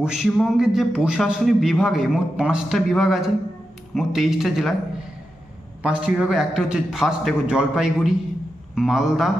পশ্চিমবঙ্গের যে প্রশাসনিক বিভাগে মোট পাঁচটা বিভাগ আছে, মোট তেইশটা জেলায়। পাঁচটি বিভাগে একটা হচ্ছে ফার্স্ট দেখো জলপাইগুড়ি, মালদা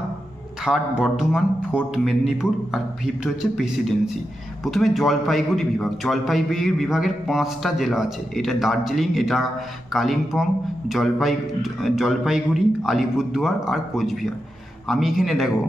থার্ড বর্ধমান ফোর্থ মেদিনীপুর, আর ফিফথ হচ্ছে প্রেসিডেন্সি প্রথমে জলপাইগুড়ি বিভাগ। জলপাইগুড়ি বিভাগের পাঁচটা জেলা আছে। এটা দার্জিলিং, এটা কালিম্পং, জলপাই, জলপাইগুড়ি, আলিপুরদুয়ার, আর কোচবিহার। আমি এখানে দেখো,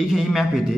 এই এই ম্যাপেতে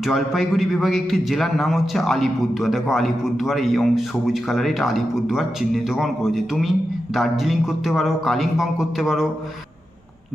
জলপাইগুড়ি বিভাগে একটি জেলার নাম হচ্ছে আলিপুরদুয়ার। দেখো, আলিপুরদুয়ার এই সবুজ কালারে, এটা আলিপুরদুয়ার চিহ্নিতকরণ করেছে তুমি দার্জিলিং করতে পারো, কালিম্পং করতে পারো,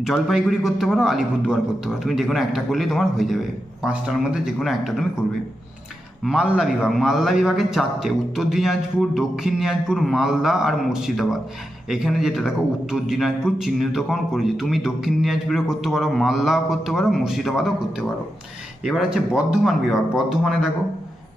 জলপাইগুড়ি করতে পারো, আলিপুরদুয়ার করতে পারো। তুমি যে কোনো একটা করলেই তোমার হয়ে যাবে। পাঁচটার মধ্যে যে কোনো একটা তুমি করবে। মালদা বিভাগ। মালদা বিভাগের চারটে। উত্তর দিনাজপুর, দক্ষিণ দিনাজপুর, মালদা আর মুর্শিদাবাদ। এখানে যেটা দেখো, উত্তর দিনাজপুর চিহ্নিতকরণ করেছে তুমি দক্ষিণ দিনাজপুরে করতে পারো, মালদাও করতে পারো, মুর্শিদাবাদও করতে পারো। এবার আছে বর্ধমান বিভাগ। বর্ধমানে দেখো,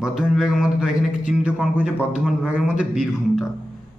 বর্ধমান বিভাগের মধ্যে তো এখানে চিহ্নিতকরণ করেছে বর্ধমান বিভাগের মধ্যে বীরভূমটা।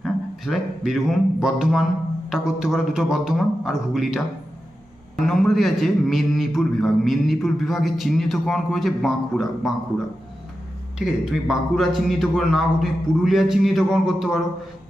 হ্যাঁ তাহলে বীরভূম, বর্ধমানটা করতে পারো দুটো বর্ধমান আর হুগলিটা। নম্বরে দেওয়া আছে মেদিনীপুর বিভাগ। মেদিনীপুর বিভাগে চিহ্নিতকরণ করেছে বাঁকুড়া বাঁকুড়া। ঠিক আছে? তুমি বাঁকুড়া চিহ্নিত করে, না তুমি পুরুলিয়া চিহ্নিতকরণ করতে পারো,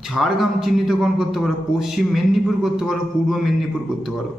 ঝাড়গ্রাম চিহ্নিতকরণ করতে পারো, পশ্চিম মেদিনীপুর করতে পারো, পূর্ব মেদিনীপুর করতে পারো।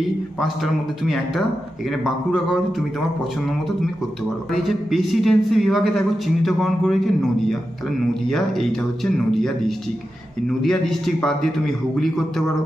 এই পাঁচটার মধ্যে তুমি একটা, এখানে বাঁকুড়া করা তুমি তোমার পছন্দ মতো তুমি করতে পারো। আর এই যে প্রেসিডেন্সি বিভাগে দেখো, চিহ্নিতকরণ করেছে নদিয়া। তাহলে নদিয়া, এইটা হচ্ছে নদিয়া ডিস্ট্রিক্ট এই নদিয়া ডিস্ট্রিক্ট বাদ দিয়ে তুমি হুগলি করতে পারো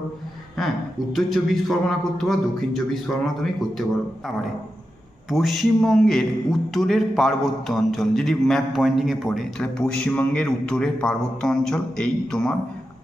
হ্যাঁ? উত্তর চব্বিশ পরগনা করতে পারো, দক্ষিণ চব্বিশ পরগনা তুমি করতে পারো। তারপরে পশ্চিমবঙ্গের উত্তরের পার্বত্য অঞ্চল, যদি ম্যাপ পয়েন্টিংয়ে পড়ে, তাহলে পশ্চিমবঙ্গের উত্তরের পার্বত্য অঞ্চল, এই তোমার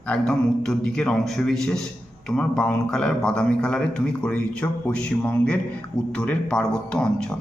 একদম উত্তর দিকের অংশবিশেষ তোমার বাউন কালার বাদামি কালারে তুমি করে দিচ্ছ পশ্চিমবঙ্গের উত্তরের পার্বত্য অঞ্চল।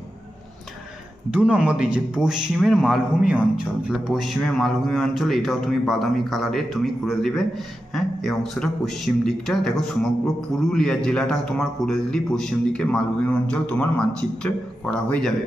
দু নম্বর দিচ্ছে পশ্চিমের মালভূমি অঞ্চল। তাহলে পশ্চিমের মালভূমি অঞ্চল এটাও তুমি বাদামি কালারের তুমি করে দেবে হ্যাঁ? এই অংশটা পশ্চিম দিকটা। দেখো, সমগ্র পুরুলিয়া জেলাটা তোমার করে দিলেই পশ্চিম দিকের মালভূমি অঞ্চল তোমার মানচিত্রে করা হয়ে যাবে।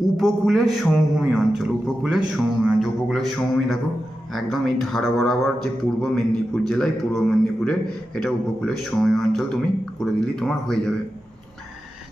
উপকূলের সমভূমি অঞ্চল, উপকূলের সমভূমি অঞ্চল। উপকূলের সমভূমি দেখো, একদম এই ধারা বরাবর যে পূর্ব মেদিনীপুর জেলায় পূর্ব মেদিনীপুরের এটা উপকূলের সমভূমি অঞ্চল তুমি করে দিলেই তোমার হয়ে যাবে।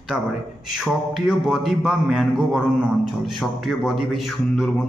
তারপরে সক্রিয় বদ্বীপ বা ম্যানগ্রোভ অরণ্য অঞ্চল। সক্রিয় বদ্বীপ এই সুন্দরবন।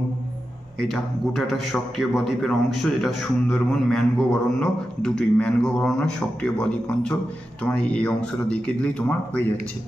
এটা গোটাটা সক্রিয় বদ্বীপের অংশ, যেটা সুন্দরবন, ম্যানগ্রোভ অরণ্য দুটোই। ম্যানগ্রোভ অরণ্য, সক্রিয় বদ্বীপ অঞ্চল। তোমার এই অংশটা দেখে দিলেই তোমার হয়ে যাচ্ছে।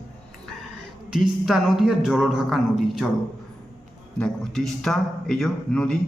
তিস্তা নদী আর জলঢাকা নদী, চলো। দেখো, তিস্তা, এই যে নদী,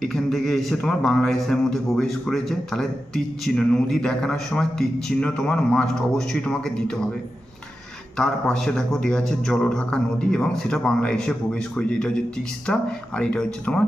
এখান থেকে এসে তোমার বাংলাদেশের মধ্যে প্রবেশ করেছে। তাহলে তীর চিহ্ন নদী দেখানোর সময় তীর চিহ্ন তোমার মাস্ট অবশ্যই তোমাকে দিতে হবে। তার পাশে দেখো দেওয়া আছে জলঢাকা নদী এবং সেটা বাংলাদেশে প্রবেশ করেছে এটা হচ্ছে তিস্তা আর এটা হচ্ছে তোমার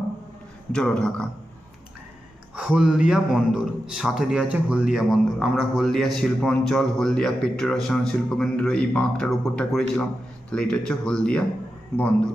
জলঢাকা। হলদিয়া বন্দর, সাথে দেওয়া আছে হলদিয়া বন্দর। আমরা হলদিয়া শিল্প অঞ্চল, হলদিয়া পেট্রোরসায়ন শিল্পকেন্দ্র এই বাঁকটার ওপরটা করেছিলাম। তাহলে এটা হচ্ছে হলদিয়া বন্দর।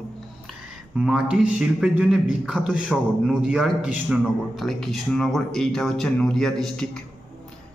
মাটির শিল্পের জন্য বিখ্যাত শহর নদিয়ার কৃষ্ণনগর। তাহলে কৃষ্ণনগর এইটা হচ্ছে নদিয়া ডিস্ট্রিক্ট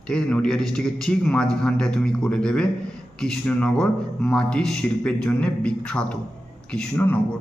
ঠিক আছে? নদিয়া ডিস্ট্রিক্টের ঠিক মাঝখানটায় তুমি করে দেবে। কৃষ্ণনগর মাটির শিল্পের জন্য বিখ্যাত কৃষ্ণনগর।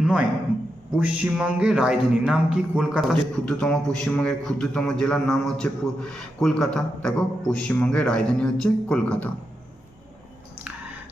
নয় পশ্চিমবঙ্গের রাজধানী। নাম কি কলকাতা? ক্ষুদ্রতম পশ্চিমবঙ্গের ক্ষুদ্রতম জেলার নাম হচ্ছে কলকাতা। দেখো, পশ্চিমবঙ্গের রাজধানী হচ্ছে কলকাতা।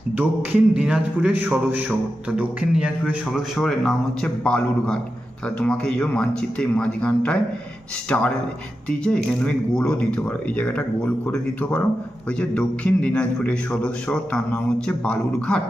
দক্ষিণ দিনাজপুরের সদর শহর। তা দক্ষিণ দিনাজপুরের সদর শহরের নাম হচ্ছে বালুরঘাট। তাহলে তোমাকে এই যে মানচিত্রে এই মাঝখানটায় স্টার দিয়েছে এখানে তুমি গোলও দিতে পারো। এই জায়গাটা গোল করে দিতে পারো। ওই যে দক্ষিণ দিনাজপুরের সদস্য, তার নাম হচ্ছে বালুরঘাট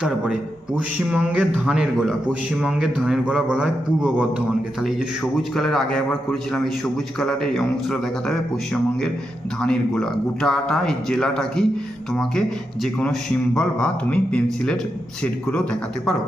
তারপরে পশ্চিমবঙ্গের ধানের গোলা। পশ্চিমবঙ্গের ধানের গোলা বলা হয় পূর্ব বর্ধমানকে। তাহলে এই যে সবুজ কালার আগে একবার করেছিলাম, এই সবুজ কালারের এই অংশটা দেখাতে হবে পশ্চিমবঙ্গের ধানের গোলা। গোটাটা, এই জেলাটা কি? তোমাকে যে কোনো সিম্বল বা তুমি পেন্সিলের সেট করেও দেখাতে পারো।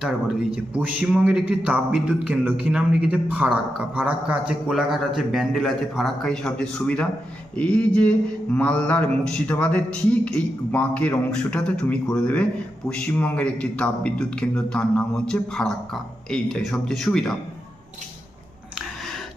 তারপরে দিয়েছে। পশ্চিমবঙ্গের একটি তাপবিদ্যুৎ কেন্দ্র, কী নাম লিখেছে? ফারাক্কা। ফারাক্কা আছে, কোলাঘাট আছে, ব্যান্ডেল আছে, ফারাক্কাই সবচেয়ে সুবিধা। এই যে মালদার মুর্শিদাবাদের ঠিক এই বাঁকের অংশটাতে তুমি করে দেবে। পশ্চিমবঙ্গের একটি তাপবিদ্যুৎ কেন্দ্র, তার নাম হচ্ছে ফারাক্কা। এইটাই সবচেয়ে সুবিধা।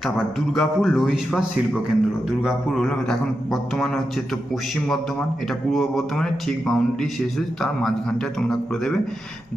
তারপর দুর্গাপুর লৌহ ইস্পাত শিল্পকেন্দ্র দুর্গাপুর হলো এখন বর্তমানে হচ্ছে তো পশ্চিম বর্ধমান, এটা পূর্ব বর্ধমানের ঠিক বাউন্ডারি শেষ হয়েছে, তার মাঝখানটায় তোমরা করে দেবে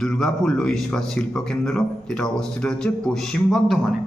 দুর্গাপুর লৌহ ইস্পাত শিল্পকেন্দ্র যেটা অবস্থিত হচ্ছে পশ্চিম বর্ধমানে।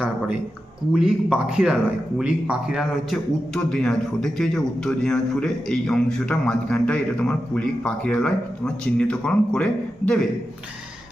তারপরে কুলিক পাখিরালয় কুলিক পাখিরালয় হচ্ছে উত্তর দিনাজপুর। দেখতে হচ্ছে উত্তর দিনাজপুরে এই অংশটা মাঝখানটা এটা তোমার কুলিক পাখিরালয়, তোমার চিহ্নিতকরণ করে দেবে।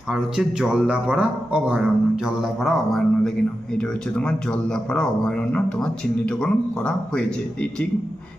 আর হচ্ছে জলদাপাড়া অভয়ারণ্য। জলদাপাড়া অভয়ারণ্য দেখে নাও। এটা হচ্ছে তোমার জলদাপাড়া অভয়ারণ্য। তোমার চিহ্নিতকরণ করা হয়েছে। এই ঠিক,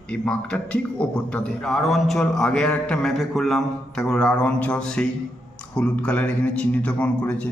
এই বাঁকটার ঠিক ওপরটাতে রাঢ় অঞ্চল, আগে আর একটা ম্যাপে করলাম। তারপর রাঢ় অঞ্চল, সেই হলুদ কালার এখানে চিহ্নিতকরণ করেছে।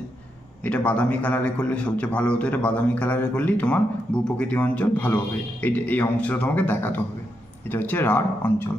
এটা বাদামি কালারে করলে সবচেয়ে ভালো হতো। এটা বাদামি কালারে করলেই তোমার ভূপ্রকৃতি অঞ্চল ভালো হবে। এই এই অংশটা তোমাকে দেখাতে হবে। এটা হচ্ছে রাঢ় অঞ্চল।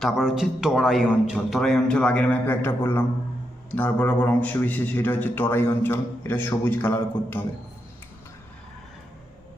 তারপর হচ্ছে তরাই অঞ্চল। তরাই অঞ্চল আগের ম্যাপে একটা করলাম। ধার বরাবর অংশ বিশেষ সেটা হচ্ছে তরাই অঞ্চল। এটা সবুজ কালার করতে হবে।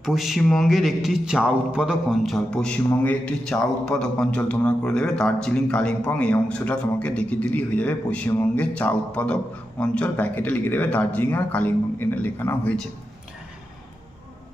পশ্চিমবঙ্গের একটি চা উৎপাদক অঞ্চল। পশ্চিমবঙ্গের একটি চা উৎপাদক অঞ্চল তোমরা করে দেবে। দার্জিলিং, কালিম্পং এই অংশটা তোমাকে দেখিয়ে দিলেই হয়ে যাবে। পশ্চিমবঙ্গের চা উৎপাদক অঞ্চল প্যাকেটে লিখে দেবে দার্জিলিং আর কালিম্পং। এনে লেখানো হয়েছে।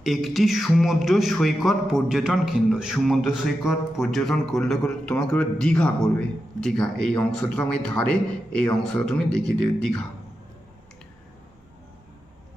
একটি সমুদ্র সৈকত পর্যটন কেন্দ্র। সমুদ্র সৈকত পর্যটন করলে করে তোমাকে দীঘা করবে। দীঘা, এই অংশটা তুমি ধারে, এই অংশটা তুমি দেখিয়ে দেবে, দীঘা।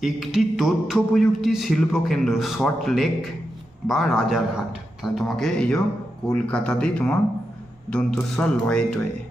একটি তথ্য প্রযুক্তি শিল্প কেন্দ্র শর্ট লেক বা রাজারহাট। তাহলে তোমাকে এই যে কলকাতাতেই তোমার দন্তস্বর লয়েটয়ে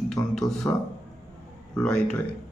দন্তস্বর লয়েটয়ে।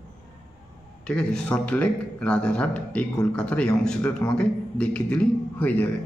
ঠিক আছে? শর্ট লেক রাজারহাট এই কলকাতার এই অংশটা তোমাকে দেখিয়ে দিলেই হয়ে যাবে।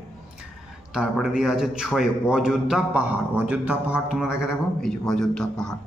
তারপরে দিয়ে আছে ছয়, অযোধ্যা পাহাড়। অযোধ্যা পাহাড় তোমরা দেখে দেখো। এই যে অযোধ্যা পাহাড়,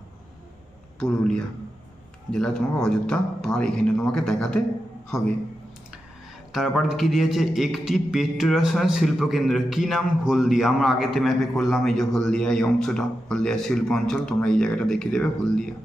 পুরুলিয়া জেলায় তোমাকে অযোধ্যা পাহাড় এখানে তোমাকে দেখাতে হবে। তারপর কি দিয়েছে? একটি পেট্রোরসায়ন শিল্প কেন্দ্র কি নাম? হলদিয়া। আমরা আগেতে ম্যাপে করলাম এই যে হলদিয়া, এই অংশটা। হলদিয়া শিল্প অঞ্চল, তোমরা এই জায়গাটা দেখে দেবে, হলদিয়া।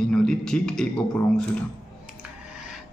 এই নদীর ঠিক এই ওপর অংশটা।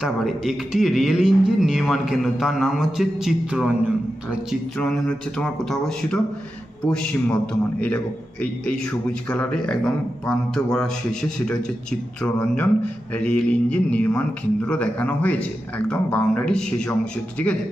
তারপরে একটি রেল ইঞ্জিন নির্মাণ কেন্দ্র, তার নাম হচ্ছে চিত্তরঞ্জন। তাহলে চিত্তরঞ্জন হচ্ছে তোমার কোথাও অবস্থিত? পশ্চিম বর্ধমান। এই দেখো, এই এই সবুজ কালারে একদম প্রান্ত বরার শেষে সেটা হচ্ছে চিত্ররঞ্জন রেল ইঞ্জিন নির্মাণ কেন্দ্র দেখানো হয়েছে। একদম বাউন্ডারির শেষ অংশে ঠিক আছে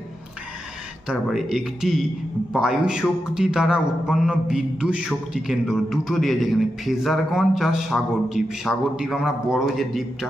তারপরে একটি বায়ু শক্তি দ্বারা উৎপন্ন বিদ্যুৎ শক্তি কেন্দ্র, দুটো দিয়ে যেখানে ফেজারগঞ্জ আর সাগরদ্বীপ। সাগরদ্বীপ, আমরা বড় যে দ্বীপটা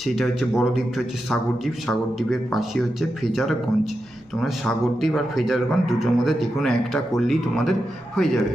সেইটা হচ্ছে বড় দ্বীপটা হচ্ছে সাগরদ্বীপ সাগরদ্বীপের পাশে হচ্ছে ফেজারগঞ্জ তোমরা সাগরদ্বীপ আর ফেজারগঞ্জ দুটোর মধ্যে যে কোনো একটা করলেই তোমাদের হয়ে যাবে।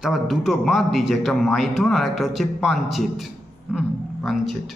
তারপর দুটো বাঁধ দিয়েছে একটা মাইথন আর একটা হচ্ছে পাঞ্চেত হুম পাঞ্চেত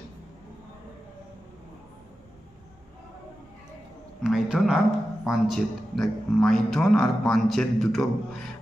মাইথন আর পাঞ্চেত দেখ, মাইথন আর পাঞ্চেত দুটো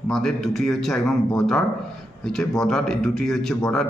বাঁধের দুটোই হচ্ছে একদম বর্ডার। হচ্ছে বর্ডার, এই দুটোই হচ্ছে বর্ডার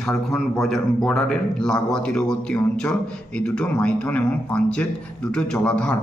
ঝাড়খণ্ড বর্ডার বর্ডারের লাগোয়া তীরবর্তী অঞ্চল, এই দুটো মাইথন এবং পাঞ্চেত দুটো জলাধার।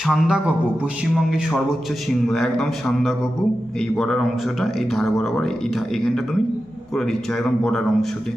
সান্দাকপু, পশ্চিমবঙ্গের সর্বোচ্চ শৃঙ্গ, একদম সান্দাকপু, এই বর্ডার অংশটা, এই ধারে বরাবর, এই এখানটা তুমি করে দিচ্ছ, একদম বর্ডার অংশতে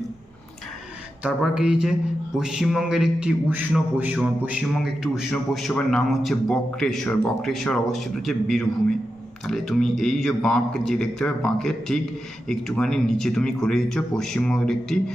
তারপর কি যে পশ্চিমবঙ্গের একটি উষ্ণ পশ্চিম পশ্চিমবঙ্গের একটি উষ্ণ পশ্চিমের নাম হচ্ছে বক্রেশ্বর। বক্রেশ্বর অবস্থিত হচ্ছে বীরভূমে। তাহলে তুমি এই যে বাঁক যে দেখতে পাবে, বাঁকের ঠিক একটুখানি নিচে তুমি করে দিচ্ছ, পশ্চিমবঙ্গের একটি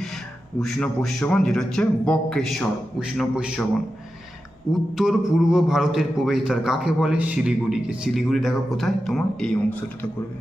উষ্ণ পশ্চিমবন যেটা হচ্ছে বক্রেশ্বর, উষ্ণ পশ্চিমবন উত্তর পূর্ব ভারতের প্রবেশদ্বার কাকে বলে? শিলিগুড়িকে। শিলিগুড়ি দেখো কোথায়? তোমার এই অংশটাতে করবে।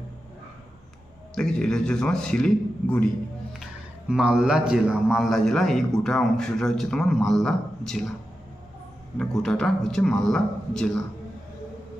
দেখেছ? এটা হচ্ছে তোমার শিলিগুড়ি। মালদা জেলা। মালদা জেলা, এই গোটা অংশটা হচ্ছে তোমার মালদা জেলা। গোটাটা হচ্ছে মালদা জেলা।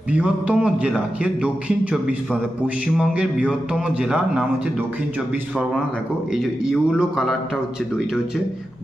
বৃহত্তম জেলা কি দক্ষিণ চব্বিশ পরগনা, পশ্চিমবঙ্গের বৃহত্তম জেলার নাম হচ্ছে দক্ষিণ চব্বিশ পরগনা, দেখো। এই যে ইউলো কালারটা হচ্ছে এটা হচ্ছে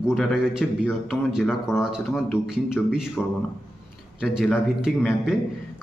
গোটাটাই হচ্ছে বৃহত্তম জেলা করা আছে তোমার দক্ষিণ চব্বিশ পরগনা। এটা জেলা ভিত্তিক ম্যাপে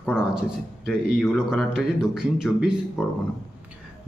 করা আছে। এই ইউলো কালারটা যে দক্ষিণ চব্বিশ পরগনা।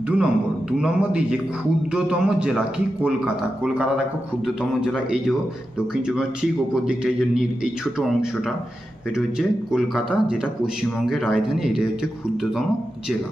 দু নম্বর দু নম্বর দিয়ে যে ক্ষুদ্রতম জেলা কি? কলকাতা। কলকাতা দেখো ক্ষুদ্রতম জেলা, এই যে দক্ষিণ চব্বিশ ঠিক ওপর দিকটা, এই যে নীল, এই ছোট অংশটা, এটা হচ্ছে কলকাতা, যেটা পশ্চিমবঙ্গের রাজধানী এটা হচ্ছে ক্ষুদ্রতম জেলা।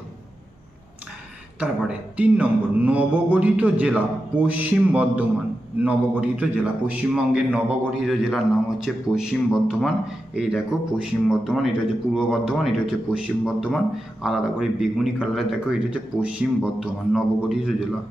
তারপরে তিন নম্বর, নবগঠিত জেলা, পশ্চিম বর্ধমান। নবগঠিত জেলা। পশ্চিমবঙ্গের নবগঠিত জেলার নাম হচ্ছে পশ্চিম বর্ধমান। এই দেখো, পশ্চিম বর্ধমান, এটা হচ্ছে পূর্ব বর্ধমান, এটা হচ্ছে পশ্চিম বর্ধমান। আলাদা করে বেগুনি কালারে দেখো, এটা হচ্ছে পশ্চিম বর্ধমান, নবগঠিত জেলা।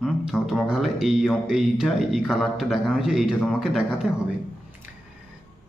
হুম তোমাকে তাহলে এই এইটা, এই কালারটা দেখানো হয়েছে, এইটা তোমাকে দেখাতে হবে।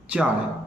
চার,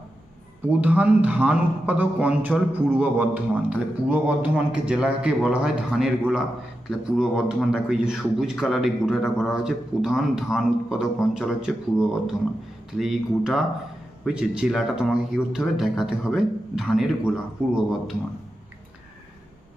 প্রধান ধান উৎপাদক অঞ্চল পূর্ব বর্ধমান। তাহলে পূর্ব বর্ধমানকে জেলাকে বলা হয় ধানের গোলা। তাহলে পূর্ব বর্ধমান দেখো, এই যে সবুজ কালারের গোটাটা করা হয়েছে। প্রধান ধান উৎপাদক অঞ্চল হচ্ছে পূর্ব বর্ধমান। তাহলে এই গোটা বুঝছে? জেলাটা তোমাকে কী করতে হবে? দেখাতে হবে ধানের গোলা, পূর্ব বর্ধমান।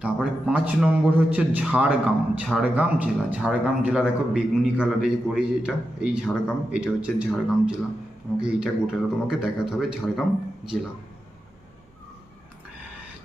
তারপরে পাঁচ নম্বর হচ্ছে ঝাড়গ্রাম। ঝাড়গ্রাম জেলা। ঝাড়গ্রাম জেলা দেখো, বেগুনি কালারে যে করেছে এটা। এই ঝাড়গ্রাম, এটা হচ্ছে ঝাড়গ্রাম জেলা। তোমাকে এইটা গোটাটা তোমাকে দেখাতে হবে ঝাড়গ্রাম জেলা।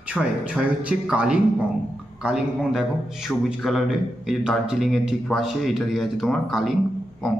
ছয় ছয় হচ্ছে কালিম্পং। কালিম্পং দেখো, সবুজ কালারের এই যে দার্জিলিংয়ের ঠিক পাশে, এটা দেওয়া আছে তোমার কালিম্পং।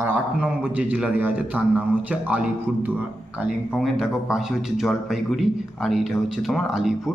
আর আট নম্বর যে জেলা দেওয়া আছে, তার নাম হচ্ছে আলিপুরদুয়ার। কালিম্পংয়ের দেখো পাশে হচ্ছে জলপাইগুড়ি, আর এটা হচ্ছে তোমার আলিপুর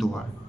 দুয়ার এবার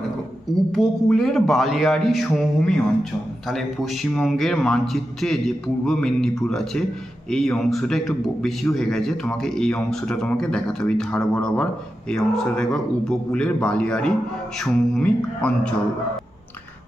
দেখো, উপকূলের বালিয়াড়ি সমভূমি অঞ্চল। তাহলে পশ্চিমবঙ্গের মানচিত্রে যে পূর্ব মেদিনীপুর আছে, এই অংশটা একটু ব- বেশি হয়ে গেছে। তোমাকে এই অংশটা তোমাকে দেখাতে হবে। ধার বরাবর এই অংশটা দেখো, উপকূলের বালিয়াড়ি সমভূমি অঞ্চল।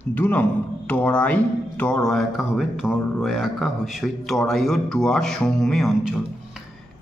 দু নম্বর, তরাই তর একা হবে। তর একা অবশ্যই তরাই ও ডুয়ার সমভূমি অঞ্চল।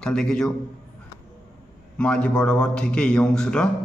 তাহলে দেখেছ, মাঝ বরাবর থেকে এই অংশটা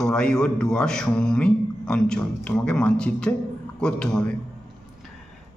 তরাই ও ডুয়ার সমভূমি অঞ্চল। তোমাকে মানচিত্রে করতে হবে।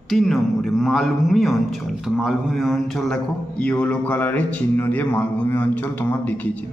তিন নম্বরে মালভূমি অঞ্চল। তো মালভূমি অঞ্চল দেখো, ইয়েলো কালারের চিহ্ন দিয়ে মালভূমি অঞ্চল তোমার দেখিয়েছে।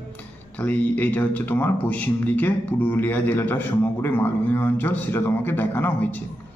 তাহলে এই- এইটা হচ্ছে তোমার পশ্চিম দিকে পুরুলিয়া জেলাটার সমগ্র মালভূমি অঞ্চল, সেটা তোমাকে দেখানো হয়েছে।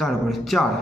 তারপরে চার,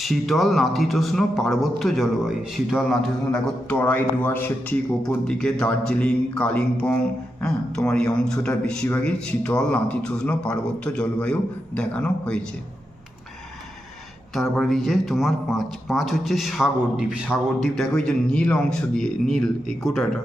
শীতল নাতিতোষ্ণ পার্বত্য জলবায়ু। শীতল নাতিতোষ্ণ, দেখো তরাই ডুয়ার্সের ঠিক ওপর দিকে, দার্জিলিং, কালিম্পং হ্যাঁ তোমার এই অংশটা বেশিরভাগই শীতল নাতিতোষ্ণ পার্বত্য জলবায়ু দেখানো হয়েছে। তারপরে দিয়েছে তোমার পাঁচ পাঁচ হচ্ছে সাগরদ্বীপ সাগরদ্বীপ দেখো এই যে নীল অংশ দিয়ে, নীল, এই গোটাটা,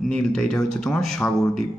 নীলটা, এটা হচ্ছে তোমার সাগরদ্বীপ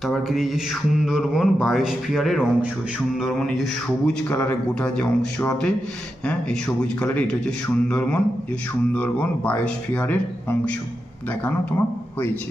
তারপর কি এই যে সুন্দরবন বায়োস্ফিয়ারের অংশ, সুন্দরবন এই যে সবুজ কালারের গোটা যে অংশ আছে হ্যাঁ এই সবুজ কালারের এটা হচ্ছে সুন্দরবন যে সুন্দরবন বায়োস্ফিয়ারের অংশ দেখানো তোমার হয়েছে।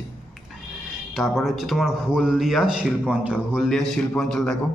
তারপর হচ্ছে তোমার হলদিয়া শিল্প অঞ্চল হলদিয়া শিল্প অঞ্চল দেখো,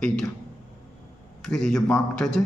এইটা, ঠিক আছে? এই যে বাঁকটা আছে,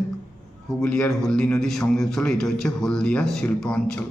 হুগলি আর হলদি নদীর সংযোগস্থলে এটা হচ্ছে হলদিয়া শিল্প অঞ্চল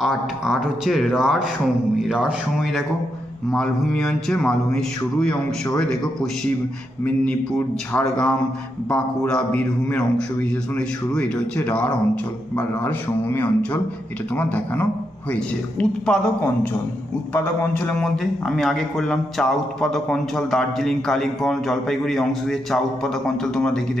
আট আট হচ্ছে রাঢ় সমভূমি রাঢ় সমভূমি দেখো মালভূমি অঞ্চল মালভূমির শুরুই অংশ হয়ে দেখো পশ্চিম মেদিনীপুর, ঝাড়গ্রাম, বাঁকুড়া, বীরভূমের অংশ বিশেষণ এই শুরু। এটা হচ্ছে রাঢ় অঞ্চল বা রাঢ় সমভূমি অঞ্চল। এটা তোমার দেখানো হয়েছে। উৎপাদক অঞ্চল। উৎপাদক অঞ্চলের মধ্যে আমি আগে করলাম চা উৎপাদক অঞ্চল, দার্জিলিং, কালিম্পং, জলপাইগুড়ি অংশ দিয়ে চা উৎপাদক অঞ্চল তোমরা দেখিয়ে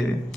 দেবে।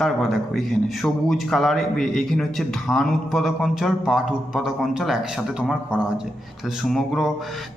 তারপর দেখো এখানে সবুজ কালারে এখানে হচ্ছে ধান উৎপাদক অঞ্চল, পাট উৎপাদক অঞ্চল একসাথে তোমার করা আছে। তাহলে সমগ্র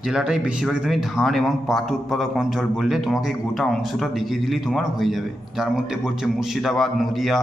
জেলাটাই বেশিরভাগই তুমি ধান এবং পাট উৎপাদক অঞ্চল বললে তোমাকে গোটা অংশটা দেখিয়ে দিলেই তোমার হয়ে যাবে। যার মধ্যে পড়ছে মুর্শিদাবাদ, নদিয়া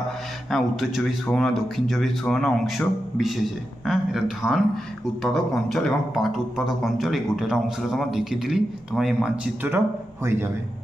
হ্যাঁ উত্তর চব্বিশ পরগনা, দক্ষিণ চব্বিশ পরগনা অংশ বিশেষে হ্যাঁ এটা ধান উৎপাদক অঞ্চল এবং পাট উৎপাদক অঞ্চল এই গোটাটা অংশটা তোমার দেখিয়ে দিলেই তোমার এই মানচিত্রটা হয়ে যাবে।